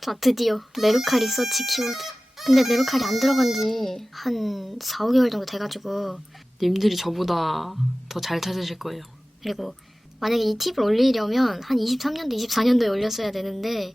자, 드디어 메루카 리 서치 키워드. 근데 메루카리 안 들어간 지 한 4, 5개월 정도 돼가지고 님들이 저보다 더 잘 찾으실 거예요. 그리고 만약에 이 팁을 올리려면 한 23년도, 24년도에 올렸어야 되는데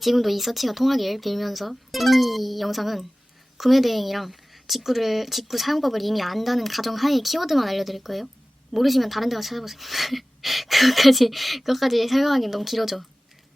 지금도 이 서치가 통하길 빌면서 이 영상은 구매 대행이랑 직구를 직구 사용법을 이미 안다는 가정하에 키워드만 알려드릴 거예요. 모르시면 다른 데 가서 찾아보세요. 그것까지 그것까지 설명하기 너무 길어져.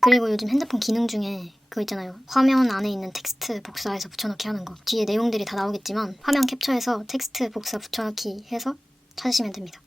그리고 요즘 핸드폰 기능 중에 그거 있잖아요. 화면 안에 있는 텍스트 복사해서 붙여넣기 하는 거. 뒤에 내용들이 다 나오겠지만 화면 캡처해서 텍스트 복사 붙여넣기 해서 찾으시면 됩니다.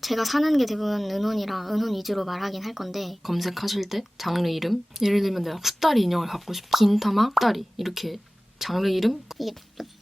제가 사는 게 대부분 은혼이라 은혼 위주로 말하긴 할 건데 검색하실 때 장르 이름 예를 들면 내가 쿠다리 인형을 갖고 싶어. 긴 타마 쿠다리 이렇게 장르 이름 이게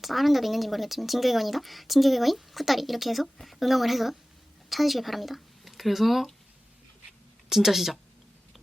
다른 데도 있는지 모르겠지만 징계거인이다 징계거인 쿠다리 이렇게 해서 응용을 해서 찾으시길 바랍니다. 그래서 진짜 시작.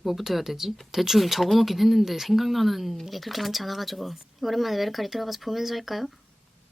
뭐부터 해야 되지? 대충 적어놓긴 했는데 생각나는 이게 그렇게 많지 않아가지고 오랜만에 메르카리 들어가서 보면서 할까요?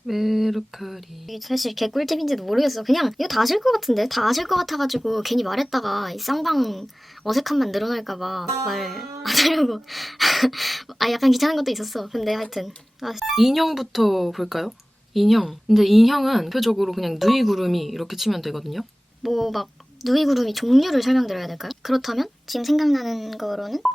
메르카리 이게 사실 개 꿀팁인지도 모르겠어. 그냥 이거 다 아실 것 같은데 다 아실 것 같아가지고 괜히 말했다가 이 쌍방 어색함만 늘어날까봐 말 안 하려고 아 약간 귀찮은 것도 있었어. 근데 하여튼 아, 인형부터 볼까요? 인형. 근데 인형은 대표적으로 그냥 누이 구름이 이렇게 치면 되거든요. 뭐 막 누이구름이 종류를 설명드려야 될까요? 그렇다면 지금 생각나는 거로는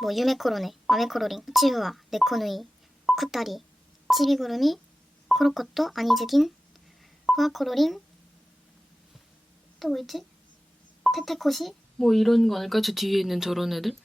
뭐 유메코로네, 마메코로링, 치우아, 네코누이, 쿠따리, 치비구름이, 코로코토, 아니즈긴, 후아코로링 또 뭐 있지? 테테코시 뭐 이런 거 아닐까? 저 뒤에 있는 저런 애들?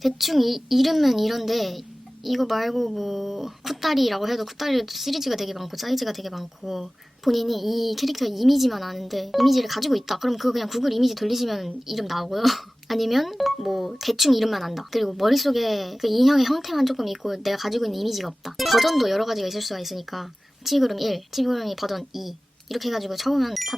대충 이, 이름은 이런데 이거 말고 뭐 쿠따리라고 해도 쿠따리도 시리즈가 되게 많고 사이즈가 되게 많고 본인이 이 캐릭터의 이미지만 아는데 이미지를 가지고 있다. 그럼 그거 그냥 구글 이미지 돌리시면 이름 나오고요. 아니면 뭐 대충 이름만 안다. 그리고 머릿속에 그 인형의 형태만 조금 있고 내가 가지고 있는 이미지가 없다. 버전도 여러 가지가 있을 수가 있으니까 치그름 1, 치그름이 버전 2 이렇게 해가지고 쳐보면 다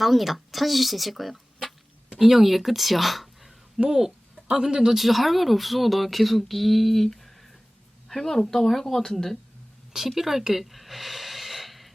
나옵니다. 찾으실 수 있을 거예요. 인형 이게 끝이야. 뭐, 아, 근데 너 진짜 할 말이 없어. 나 계속 이, 할 말 없다고 할 것 같은데. TV를 할게.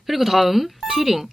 그리고 다음, 키링.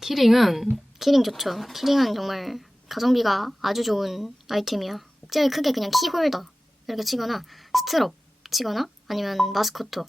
키링은, 키링 좋죠. 키링은 정말 가성비가 아주 좋은 아이템이야. 제일 크게 그냥 키홀더 이렇게 치거나 스트럽 치거나 아니면 마스코토.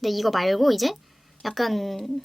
근데 이거 말고 이제 약간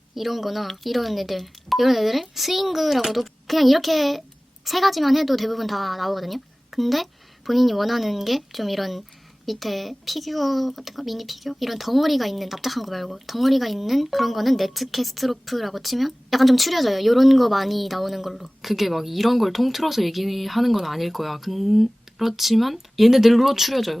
이런 거나 이런 애들 이런 애들을 스윙그라고도 그냥 이렇게 세 가지만 해도 대부분 다 나오거든요. 근데 본인이 원하는 게 좀 이런 밑에 피규어 같은 거 미니 피규어 이런 덩어리가 있는 납작한 거 말고 덩어리가 있는 그런 거는 네트캐스트로프라고 치면 약간 좀 추려져요. 요런 거 많이 나오는 걸로. 그게 막 이런 걸 통틀어서 얘기하는 건 아닐 거야. 근, 그렇지만, 얘네들로 추려져요.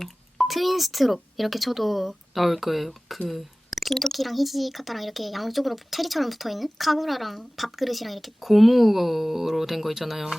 트윈스트롭 이렇게 쳐도 나올 거예요. 그, 긴토키랑 히지카타랑 이렇게 양쪽으로 체리처럼 붙어 있는 카구라랑 밥그릇이랑 이렇게 고무로 된 거 있잖아요.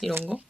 이런 거.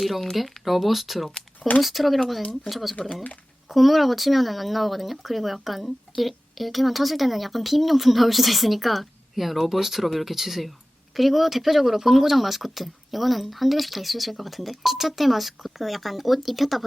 이런 게 러버 스트럭. 고무 스트롭이라고는 안 쳐봐서 모르겠네. 고무라고 치면은 안 나오거든요. 그리고 약간 이, 이렇게만 쳤을 때는 약간 피임용품 나올 수도 있으니까. 그냥 러버 스트럭 이렇게 치세요. 그리고 대표적으로 본고장 마스코트. 이거는 한두 개씩 다 있으실 것 같은데. 기차 때 마스코트. 그 약간 옷 입혔다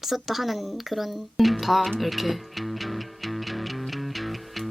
벗었다 하는 그런 다 이렇게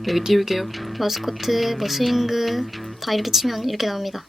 여기 띄울게요. 마스코트, 뭐 스윙그 다 이렇게 치면 이렇게 나옵니다.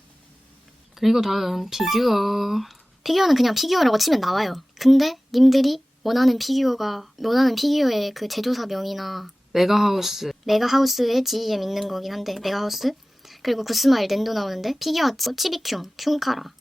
그리고 다음 피규어. 피규어는 그냥 피규어라고 치면 나와요. 근데 님들이 원하는 피규어가 원하는 피규어의 그 제조사 명이나 메가하우스. 메가하우스에 GEM 있는 거긴 한데 메가하우스 그리고 구스마일 낸도 나오는데 피규어 치비켕, 켕카라,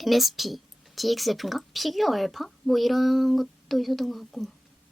MSP, DXF인가? 피규어 알파? 뭐 이런 것도 있었던 것 같고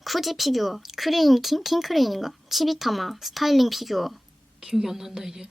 쿠지 피규어, 크레인 킹? 킹 크레인인가? 치비타마, 스타일링 피규어 기억이 안 난다 이제.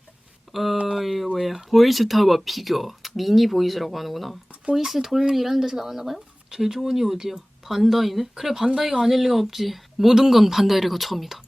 어 이거 뭐야? 보이스 타워 피규어. 미니 보이스라고 하는구나. 보이스 돌 이런 데서 나왔나 봐요? 제조원이 어디야? 반다이네? 그래 반다이가 아닐 리가 없지. 모든 건 반다이를 거쳐옵니다.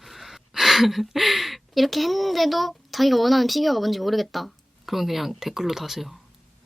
이렇게 했는데도 자기가 원하는 피규어가 뭔지 모르겠다. 그럼 그냥 댓글로 다세요.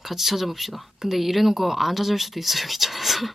같이 찾아봅시다. 근데 이래놓고 안 찾을 수도 있어요, 귀찮아서.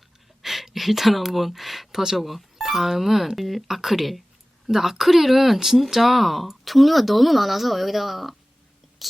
일단 한번 다시 해봐. 다음은 아크릴. 근데 아크릴은 진짜 종류가 너무 많아서 여기다가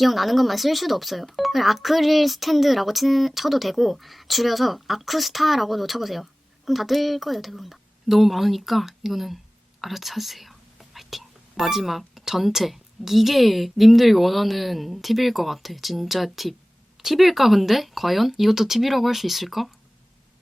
기억나는 것만 쓸 수도 없어요. 아크릴 스탠드라고 치, 쳐도 되고 줄여서 아쿠스타라고도 쳐보세요. 그럼 다 뜰 거예요 대부분 다. 너무 많으니까 이거는 알아차세요. 화이팅. 마지막 전체. 이게 님들이 원하는 팁일 것 같아. 진짜 팁. 팁일까 근데? 과연? 이것도 팁이라고 할 수 있을까?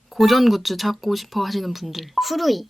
고전 굿즈 찾고 싶어 하시는 분들 후루이,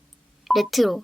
레트로,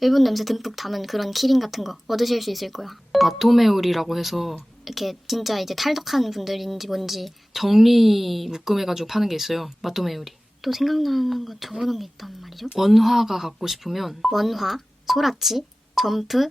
일본 냄새 듬뿍 담은 그런 키링 같은 거 얻으실 수 있을 거야. 마토메울이라고 해서 이렇게 진짜 이제 탈덕한 분들인지 뭔지 정리 묶음해가지고 파는 게 있어요. 마토메울이. 또 생각나는 거 적어놓은 게 있단 말이죠. 원화가 갖고 싶으면 원화, 소라치, 점프,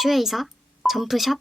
슈에이사, 점프샵,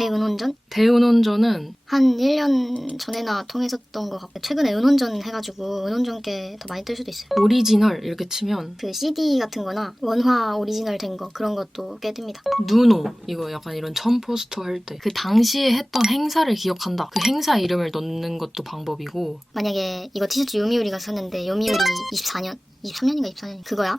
대은혼전 대은원전은 한 1년 전에나 통했었던 것 같고 최근에 은혼전 해가지고 은혼전께 더 많이 뜰 수도 있어요. 오리지널 이렇게 치면 그 CD 같은 거나 원화 오리지널 된 거 그런 것도 꽤 뜹니다. 누노 이거 약간 이런 첨 포스터 할 때 그 당시에 했던 행사를 기억한다. 그 행사 이름을 넣는 것도 방법이고 만약에 이거 티셔츠 요미우리가 샀는데 요미우리 24년 23년인가 24년 그거야?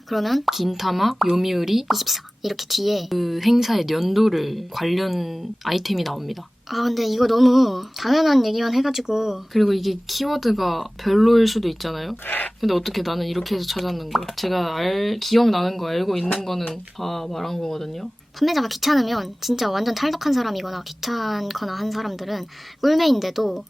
그러면 긴타마, 요미우리 24 이렇게 뒤에 그 행사의 연도를 관련 아이템이 나옵니다. 아 근데 이거 너무 당연한 얘기만 해가지고 그리고 이게 키워드가 별로일 수도 있잖아요. 근데 어떻게 나는 이렇게 해서 찾았는 거야? 제가 알 기억나는 거 알고 있는 거는 다 말한 거거든요. 판매자가 귀찮으면 진짜 완전 탈덕한 사람이거나 귀찮거나 한 사람들은 꿀매인데도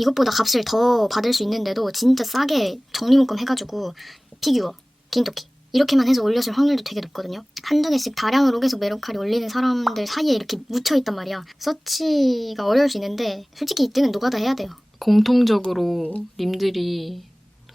이것보다 값을 더 받을 수 있는데도 진짜 싸게 정리묶음 해가지고 피규어, 긴토키 이렇게만 해서 올렸을 확률도 되게 높거든요. 한두 개씩 다량으로 계속 메로칼이 올리는 사람들 사이에 이렇게 묻혀있단 말이야. 서치가 어려울 수 있는데 솔직히 이때는 노가다 해야 돼요. 공통적으로 님들이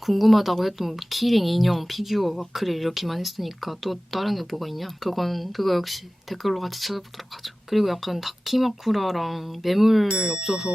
궁금하다고 했던 키링, 인형, 피규어, 아크릴 이렇게만 했으니까 또 다른 게 뭐가 있냐? 그건 그거 역시 댓글로 같이 찾아보도록 하죠. 그리고 약간 다키마쿠라랑 매물 없어서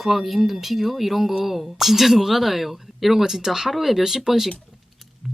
구하기 힘든 피규어 이런 거 진짜 노가다예요. 이런 거 진짜 하루에 몇십 번씩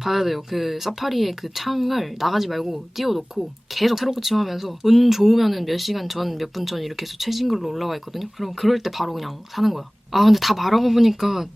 봐야 돼요. 그 사파리의 그 창을 나가지 말고 띄워놓고 계속 새로 고침하면서 운 좋으면은 몇 시간 전, 몇 분 전 이렇게 해서 최신 글로 올라와 있거든요. 그럼 그럴 때 바로 그냥 사는 거야. 아 근데 다 말하고 보니까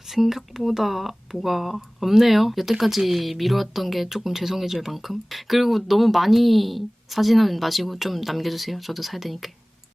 생각보다 뭐가 없네요. 여태까지 미뤄왔던 게 조금 죄송해질 만큼. 그리고 너무 많이 사지는 마시고 좀 남겨주세요. 저도 사야 되니까.